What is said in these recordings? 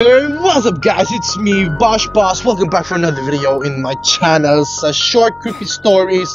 Hey, what's up guys? It's me, Bosh Boss. Welcome back for another video in my channel sa short creepy stories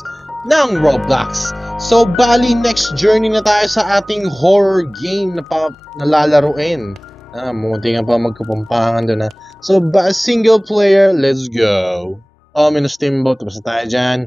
ng Roblox. So, bali, next journey na tayo sa ating horror game na pa nalalaruin. Ah, munti nga pa magkapampangan doon na. So, ba single player, let's go. Oh, minus steamboat, tapos na tayo dyan.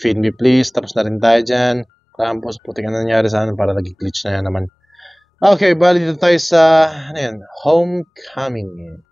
Feed me please, tapos na rin tayo dyan. Krampus, puti ka nangyari sa akin para nag-glitch na yan naman. Okay, bali dito tayo sa, ano yan, homecoming.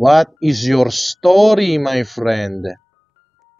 What is your story, my friend?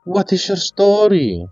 What is your story?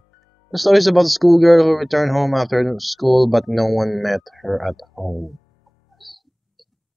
The story is about a schoolgirl who returned home after school but no one met her at home.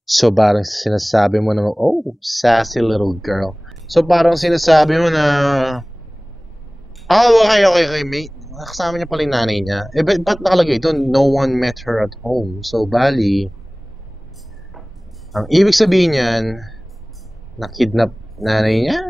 So parang sinasabi mo na, oh, sassy little girl. So parang sinasabi mo na, oh, okay, okay, okay, mate. Kasama niya pala yung nanay niya. Eh, ba't, ba't nakalagay ito? No one met her at home. So, bali, ang ibig sabihin niyan, nakidnap nanay niya?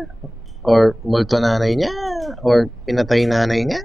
Or multo nanay niya? Or pinatay nanay niya?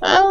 Ah,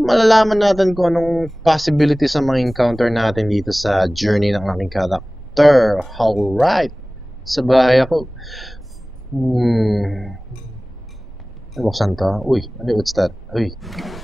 malalaman natin kung anong possibility sa mga encounter natin dito sa journey ng aking character. Alright. Sa bahay ako. Hmm. Buksan to. Uy, ano what's that? Uy,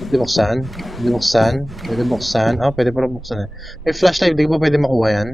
pwede buksan? Pwede buksan? Pwede buksan? Ah, oh, pwede pala buksan. Eh. May flashlight, di ba pwede makuha yan?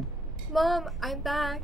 Mom, I'm back.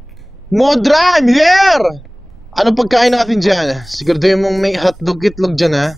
Modra, I'm here! Ano pagkain natin dyan? Siguraduhin mong may hotdog itlog dyan, ha?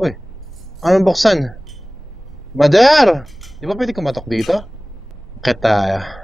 Uy, ano buksan? Mother! Di ba pwede kumatok dito? Tayo?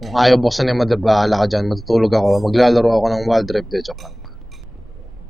Kung ayaw buksan Mother, bahala ka dyan. Matutulog ako. Maglalaro ako ng wild drive. De, joke lang.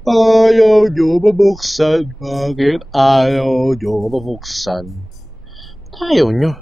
Ayaw nyo mabuksan. Bakit ayaw nyo mabuksan? Ayaw nyo.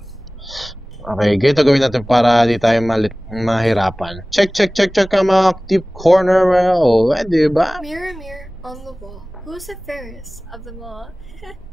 Okay, ganito gawin natin para di tayo malit mahirapan. Check, check, check, check ang mga deep corner. Oh, eh, di ba? Mirror, mirror on the wall. Who's the fairest of them all?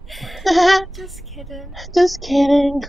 Just kidding. Just kidding.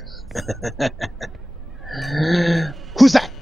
Who's that?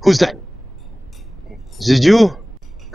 Who's that? Is it you?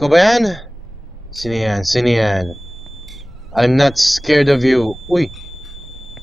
Ikaw ba yan? Sino yan? Sino yan? I'm not scared of you. Uy,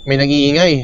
may nag-iingay.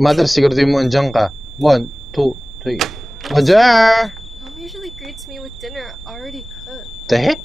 Mother, siguro mo andyan ka. One, two, three. Mother! Mom usually greets me with dinner already cooked. The heck?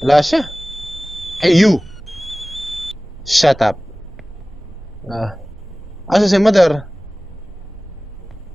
Wala siya. Hey, you! Shut up. Ah. asa si Mother?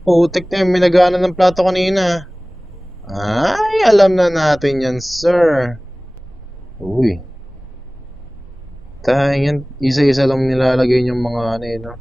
Putik na yung minagana ng plato kanina. Ay, alam na natin yan, sir. Uy. Tayo yan, isa-isa lang nilalagay yung mga ano yun, no?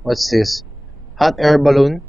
What's this? Hot air balloon?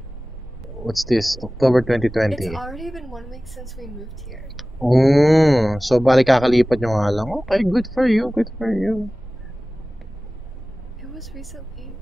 What's this? October It's 2020. already been one week since we moved here. Oh, so bali kakalipat nyo nga lang. Okay, good for you, good for you. It was recently.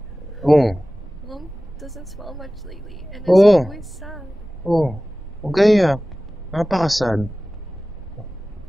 Oh, Mom doesn't smile much lately, and is Oh. always sad. oh. Okay, ah. Napakasad.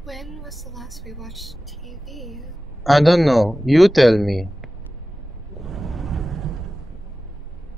When was the last we watched TV? I don't know. You tell me.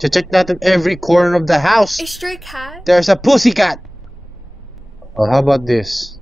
Check natin every corner of the house. A stray cat? There's a pussycat. Oh, how about this?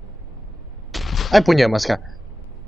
Ay, punyamas ka.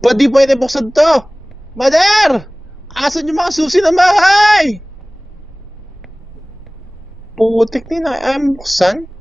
Di pwede buksan to? Mother! Asan yung mga susi ng bahay? Putik na ay buksan.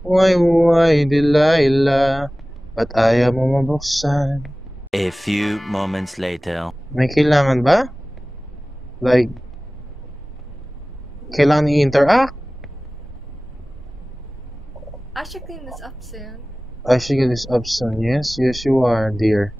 Why, why, Delilah? Ba't ayaw mo mabuksan? A few moments later. May kailangan ba? Like, kailangan i-interact? I should clean this up soon. I should get this up soon. Yes, yes you are, dear.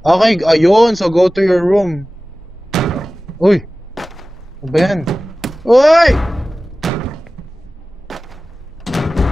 Okay, ayun. So, go to your room. Uy! Ano ba yan? Uy!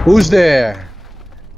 Who's there?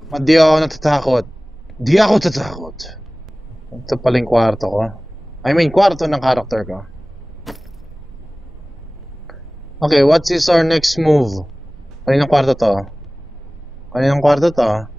Ma, di ako natatakot. Di ako tatakot. Ito pala yung kwarto ko. I mean, kwarto ng character ko. Okay, what is our next move? Kaninang kwarto to? Kaninang kwarto to?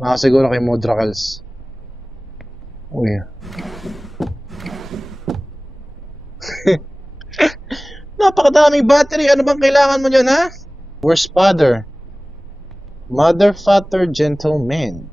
Nakasiguro kay Modrakals. Uy. Napakadaming battery. Ano bang kailangan mo dyan, ha? Where's father? Mother, father, gentleman.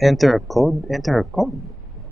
Enter a code. Enter a code.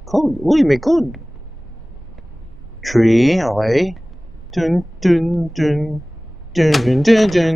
Code. Uy, may code. Three, okay. Dun, dun, dun. Dun, dun, dun, dun.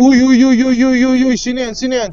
Uy, uy, uy, uy, uy, uy, uy, sino yan? Sino yan?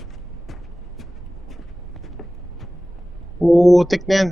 Oh, Putik na yan.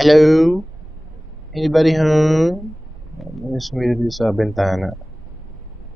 Hello? Anybody home? Ano sumili dito sa bentana?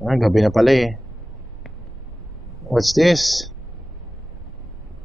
Ah, gabi na pala eh. What's this?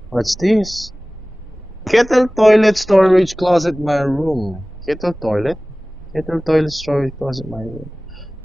What's this? Kettle toilet storage closet my room. Kettle toilet? Kettle toilet storage closet my room.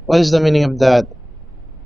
What is the meaning of that?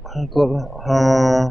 Uh,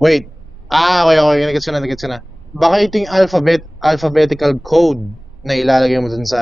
wait. Ah, okay, okay. Nagets ko na, nagets ko na. Baka ito yung alphabet, alphabetical code na ilalagay mo dun sa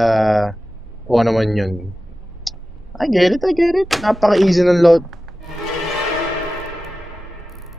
kung ano man yun. I get it, I get it. Napaka-easy ng load.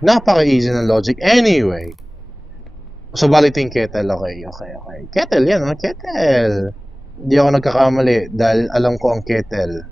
Napaka-easy ng logic. Anyway. So, bali ito yung kettle. Okay, okay, okay. Kettle yan, oh. Kettle. Hindi ako nagkakamali dahil alam ko ang kettle.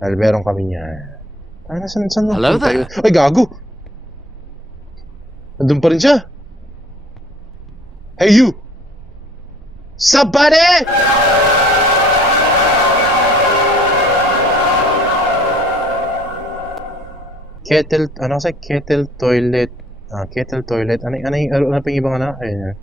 Dahil meron kami niya. Ah, nasan, nasan? Hello there. Ay, gago! Nandun pa rin siya. Hey, you! Somebody! Kettle, ano kasi? Kettle toilet. Ah, kettle toilet. Ano, ano, ano, ano pa ibang ano? Ayun yun.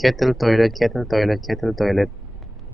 Kettle toilet, kettle toilet, kettle toilet.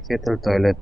Kettle toilet.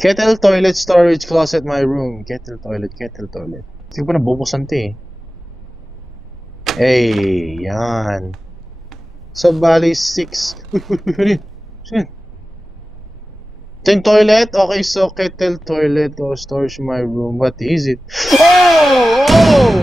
Kettle toilet storage closet my room. Kettle toilet, kettle toilet. Ko pa nabubuksan ito eh. Hey, yan. So, bali 6. Uy, uy, uy, yun? Ito yung toilet? Okay, so kettle toilet or storage my room. What is it? Oh! Oh!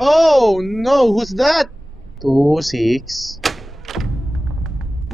Oh! No! Who's that? 2, 6.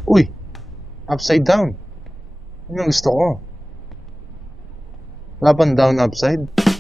Uy! Upside down. Ang gusto ko. Wala pang down upside.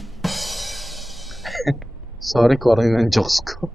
Sorry, corny ng jokes ko.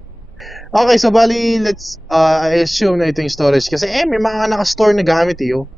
Okay, so bali, let's, uh, I assume na ito yung storage. Kasi eh, may mga naka-store na gamit eh. oh.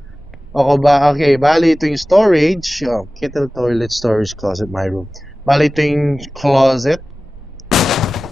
O ba, okay, bali ito yung storage. Oh, kettle toilet storage closet, my room. Bali ito yung closet.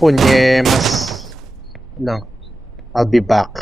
Punyemas. Lang. I'll be back.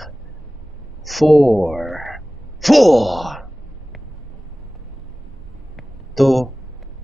Four. Four! Two.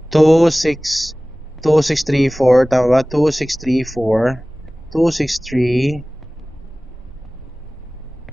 Two, six. Two, six, three, four. Tama ba? Two, six, three, four. Two, six, three.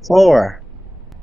Four.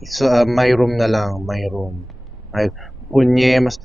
So, uh, my room na lang. My room. Ay, punyemas.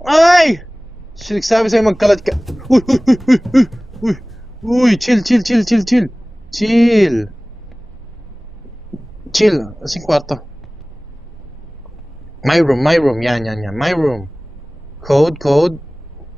Ay! Sinagsabi sa'yo magkalat ka. Uy, uy, uy, uy, uy, uy. Uy, chill, chill, chill, chill, chill. Chill. Chill. Asing kwarto. My room, my room. Yan, yan, yan. My room. Code, code.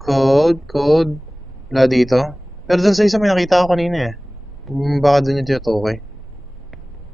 Code, code. Wala dito. Pero dun sa isa may nakita ko kanina eh. Hmm, baka dun yung tinutukoy.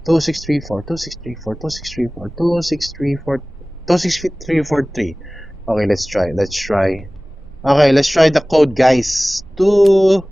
2634, 2634, 2634, 2634, 2634, 3. Okay, let's try. Let's try. Okay, let's try the code, guys. 2...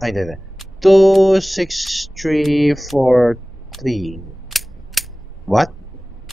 Ay, hindi, hindi. 26343. What?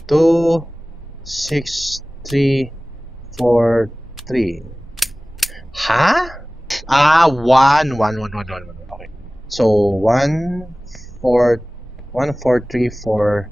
26343. Ha? Ah, 1, 1, 1, 1, 1, 1. Okay. So, 1, 4, 1, 4, 3, 4,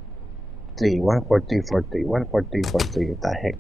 3. 1, 4, 3, 4, 3. 1, 4, 3, 4, 3. What the heck?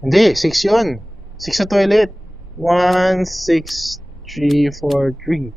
Hindi, 6 yun. 6 sa toilet. 1, 6, 3, 4, 3.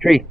3.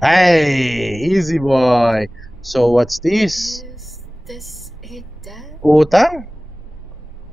Hey, easy boy. So, what's this? Is this a debt? Utang?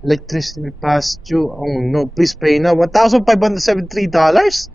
Electricity past due. Oh no, please pay now. $1,573?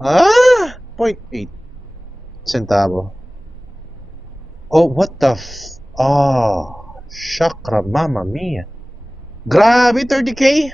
Ah! 0.8 centavo. Oh, what the f... Oh, shakra mama mia. Grabe, 30k?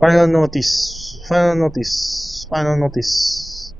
Final notice. Final notice. Final notice.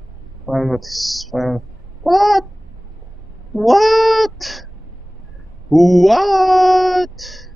Final notice. Final... What? What? What?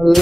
Oh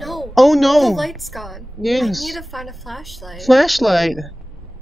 no! Oh no! The light's gone. Yes. I need to find a flashlight. Flashlight.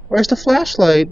Where's the flashlight?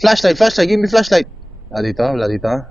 Flashlight, flashlight, give me flashlight. Wala dito, wala dito.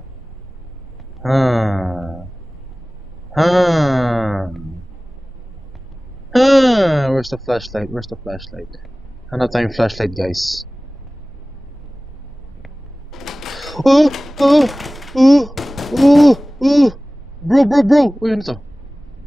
Ah. Ah. Ah. Where's the flashlight? Where's the flashlight? Hanap tayong flashlight, guys. Oh! Oh! Oh! Oh! Oh! Bro, bro, bro! Uy, ano to?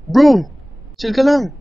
Bro! Chill ka lang.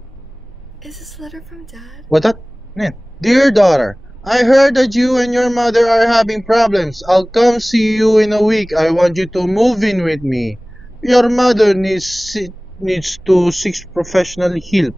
Is this letter from Dad? What that? Yan? Dear daughter, I heard that you and your mother are having problems. I'll come see you in a week. I want you to move in with me. Your mother needs needs to seek professional help.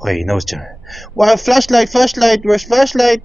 Okay, nose dyan. Wow, flashlight, flashlight, where's flashlight?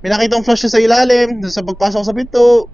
May nakitang flash sa ilalim, dun sa pagpasok sa pinto.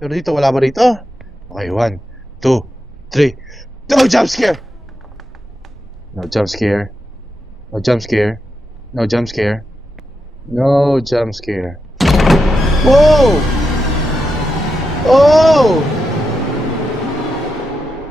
Pero dito, wala ba rito? One, two, three. No jump scare! No jump scare. No jump scare. No jump scare. No jump scare. Whoa! Oh!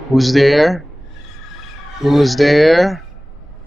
Who's there? Who's there?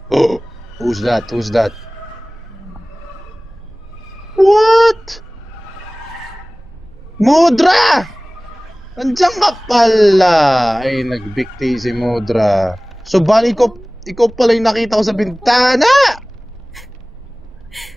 Oh! Who's that? Who's that? What? Mudra! Nandiyan ka pala! Ay, nagbikti si Mudra. So, bali ko, ikaw pala yung nakita ko sa bintana!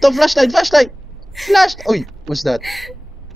To flashlight, flashlight! Flash! Uy, what's that?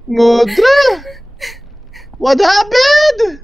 Mudra! What happened?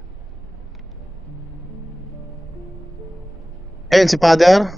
Ayun, si Father.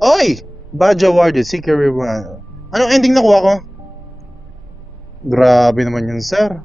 Oy! Badge awarded, your reward. Anong ending nakuha ko? Grabe naman yun, sir.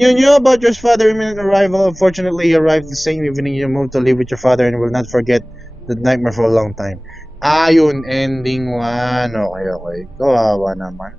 You knew about your father imminent arrival. Unfortunately, he arrived the same evening you moved to live with your father and will not forget the nightmare for a long time. Ayun, ending 1. Okay, okay. Kawawa naman.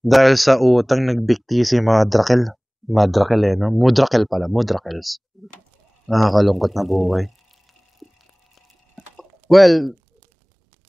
Dahil sa utang, nagbikti si Madrakel. Madrakel eh, no? Mudrakel pala. Mudrakels. Nakakalungkot na buhay. Well,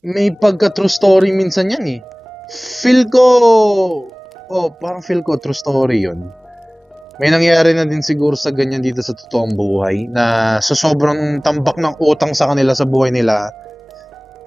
may pagka true story minsan yan eh. Feel ko, oh, parang feel ko true story yun. May nangyari na din siguro sa ganyan dito sa totoong buhay na sa sobrang tambak ng utang sa kanila sa buhay nila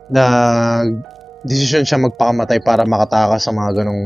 na decision siya magpakamatay para makatakas sa mga ganong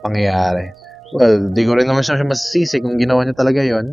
pangyayari. Well, di ko rin naman siya masisisi kung ginawa niya talaga yon.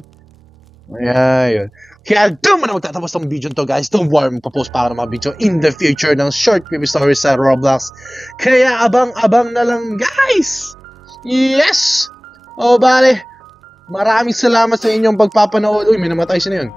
Kaya yun. Kaya doon mo na magtatapos ng video to guys. Don't worry, magpapost pa ako ng mga video in the future ng short creepy stories sa Roblox. Kaya abang-abang na lang guys! Yes! O bale, maraming salamat sa inyong pagpapanood. Uy, may namatay siya na yun.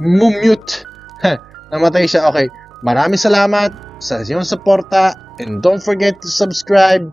Mumute. namatay siya. Okay. Maraming salamat sa inyong suporta. And don't forget to subscribe.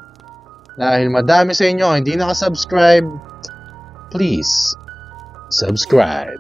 Dahil madami sa inyo hindi nakasubscribe. Please, subscribe.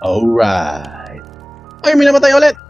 Alright. Ay, may namatay ulit!